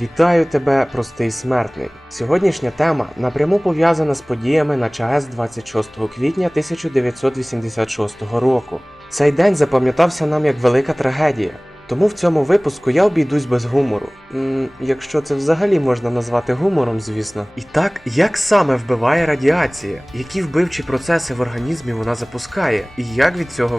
Вітаю тебе, простий смертний. Сьогоднішня тема напряму пов'язана з подіями на ЧАЕС 26 квітня 1986 року. Цей день запам'ятався нам як велика трагедія. Тому в цьому випуску я обійдусь без гумору. м якщо це взагалі можна назвати гумором, звісно. І так, як саме вбиває радіація, які вбивчі процеси в організмі вона запускає, і як від цього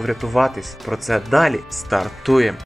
врятуватись? Про це далі стартуємо.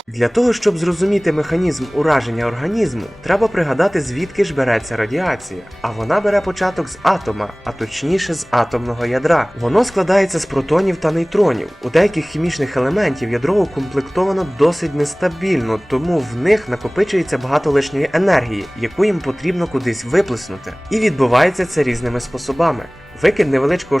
Для того, щоб зрозуміти механізм ураження організму, треба пригадати, звідки ж береться радіація. А вона бере початок з атома, а точніше з атомного ядра. Воно складається з протонів та нейтронів. У деяких хімічних елементів ядро укомплектовано досить нестабільно, тому в них накопичується багато лишньої енергії, яку їм потрібно кудись виплеснути. І відбувається це різними способами. Викид невеличкого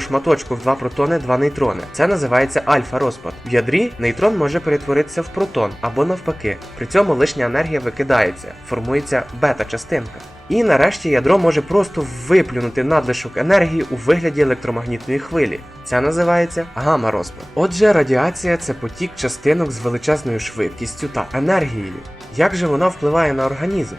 шматочку в два протони, два нейтрони. Це називається альфа-розпад. В ядрі нейтрон може перетворитися в протон або навпаки. При цьому лишня енергія викидається, формується бета-частинка. І нарешті ядро може просто виплюнути надлишок енергії у вигляді електромагнітної хвилі. Це називається гамма-розпад. Отже, радіація це потік частинок з величезною швидкістю та енергією. Як же вона впливає на організм?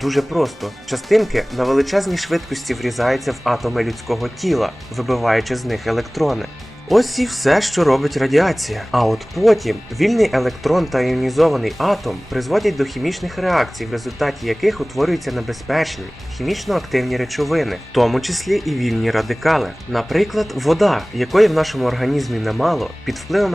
Дуже просто. Частинки на величезній швидкості врізаються в атоми людського тіла, вибиваючи з них електрони. Ось і все, що робить радіація. А от потім вільний електрон та іонізований атом призводять до хімічних реакцій, в результаті яких утворюються небезпечні хімічно активні речовини, в тому числі і вільні радикали. Наприклад, вода, якої в нашому організмі немало, під впливом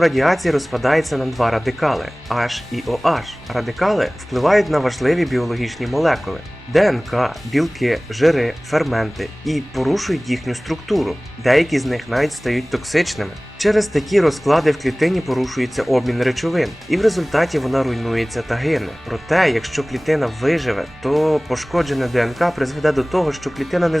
радіації розпадається на два радикали H і OH. Радикали впливають на важливі біологічні молекули. ДНК, білки, жири, ферменти і порушують їхню структуру. Деякі з них навіть стають токсичними. Через такі розклади в клітині порушується обмін речовин, і в результаті вона руйнується та гине. Проте, якщо клітина виживе, то пошкоджене ДНК призведе до того, що клітина не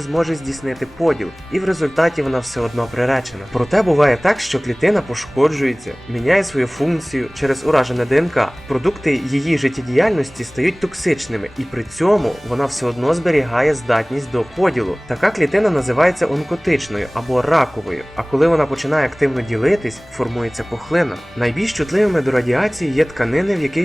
зможе здійснити поділ, і в результаті вона все одно приречена. Проте буває так, що клітина пошкоджується, міняє свою функцію через уражене ДНК. Продукти її життєдіяльності стають токсичними, і при цьому вона все одно зберігає здатність до поділу. Така клітина називається онкотичною або раковою. А коли вона починає активно ділитись, формується пухлина. Найбільш чутливими до радіації є тканини, в яких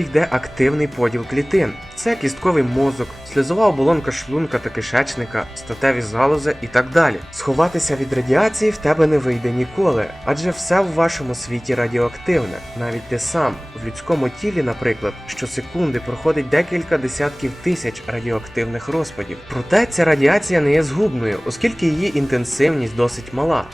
йде активний поділ клітин. Це кістковий мозок, сльозова оболонка шлунка та кишечника, статеві залози і так далі. Сховатися від радіації в тебе не вийде ніколи, адже все в вашому світі радіоактивне. Навіть ти сам в людському тілі, наприклад, щосекунди проходить декілька десятків тисяч радіоактивних розпадів. Проте ця радіація не є згубною, оскільки її інтенсивність досить мала.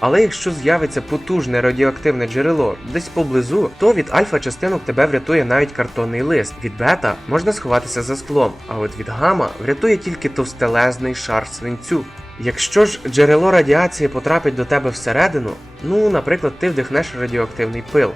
Але якщо з'явиться потужне радіоактивне джерело десь поблизу, то від альфа-частинок тебе врятує навіть картонний лист. Від бета можна сховатися за склом, а от від гама врятує тільки товстелезний шар свинцю. Якщо ж джерело радіації потрапить до тебе всередину, ну, наприклад, ти вдихнеш радіоактивний пил,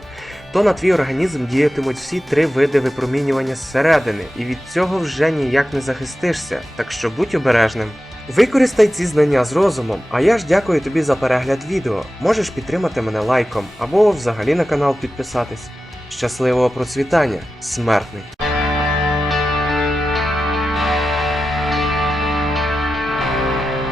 то на твій організм діятимуть всі три види випромінювання зсередини, і від цього вже ніяк не захистишся, так що будь обережним. Використай ці знання з розумом, а я ж дякую тобі за перегляд відео. Можеш підтримати мене лайком або взагалі на канал підписатись. Щасливого процвітання, смертний!